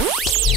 Tchau.